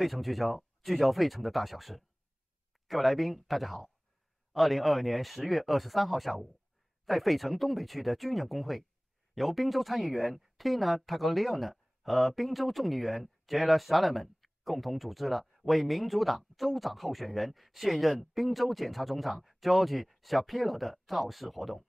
费城聚焦，聚焦费城的大小事。各位来宾，大家好。二零二二年十月二十三号下午，在费城东北区的军人工会，由宾州参议员 Tina Taglione 和宾州众议员 Jella Salomon 共同组织了为民主党州长候选人、现任宾州检察总长 George Shapiro 的造势活动。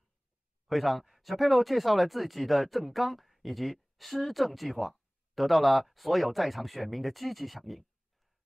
会上，Shapiro 介绍了自己的政纲以及施政计划，得到了所有在场选民的积极响应。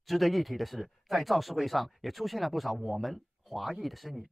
值得一提的是，在造势会上也出现了不少我们。华裔的身影，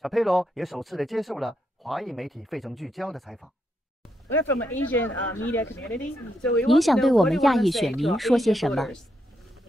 小佩罗也首次的接受了华裔媒体费城聚焦的采访。您想对我们亚裔选民说些什么？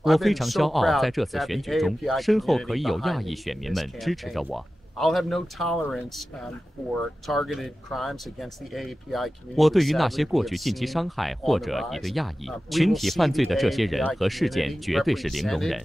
我非常骄傲，在这次选举中，身后可以有亚裔选民们支持着我。我对于那些过去近期伤害或者已对亚裔群体犯罪的这些人和事件，绝对是零容忍。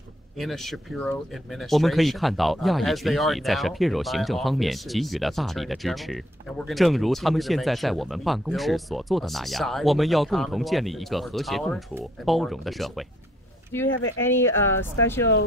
我们可以看到，亚裔群体在 Shapiro 行政方面给予了大力的支持，正如他们现在在我们办公室所做的那样。我们要共同建立一个和谐共处、包容的社会。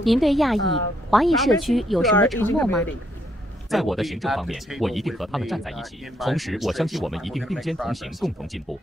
您对亚裔、华裔社区有什么承诺吗？在我的行政方面，我一定和他们站在一起。同时，我相信我们一定并肩同行，共同进步。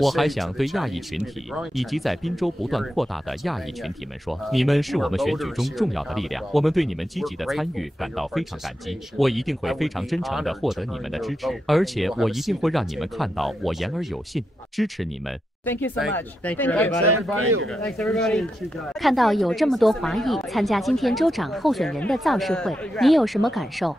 我还想对亚裔群体以及在滨州不断扩大的亚裔群体们说：你们是我们选举中重要的力量，我们对你们积极的参与感到非常感激。我一定会非常真诚地获得你们的支持，而且我一定会让你们看到我言而有信，支持你们。Thank you so much. Thank you, everybody. Thanks, everybody. 看到有这么多华裔参加今天州长候选人的造势会，你有什么感受？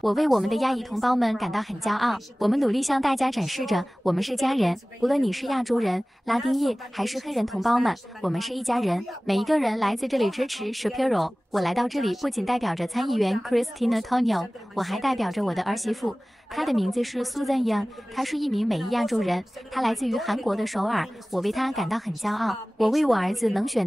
我为我们的亚裔同胞们感到很骄傲。我们努力向大家展示着，我们是家人。无论你是亚洲人、拉丁裔还是黑人同胞们，我们是一家人。每一个人来自这里支持 Shapiro。我来到这里不仅代表着参议员 Christina Tonio，我还代表着我的儿媳妇，她的名字是 Susan Young，她是一名美裔亚洲人，她来自于韩国的首尔。我为她感到很骄傲，我为我儿子能选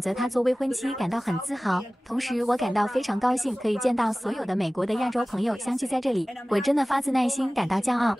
择她做未婚妻感到很自豪。同时，我感到非常高兴可以见到所有的美国的亚洲朋友相聚在这里，我真的发自内心感到骄傲。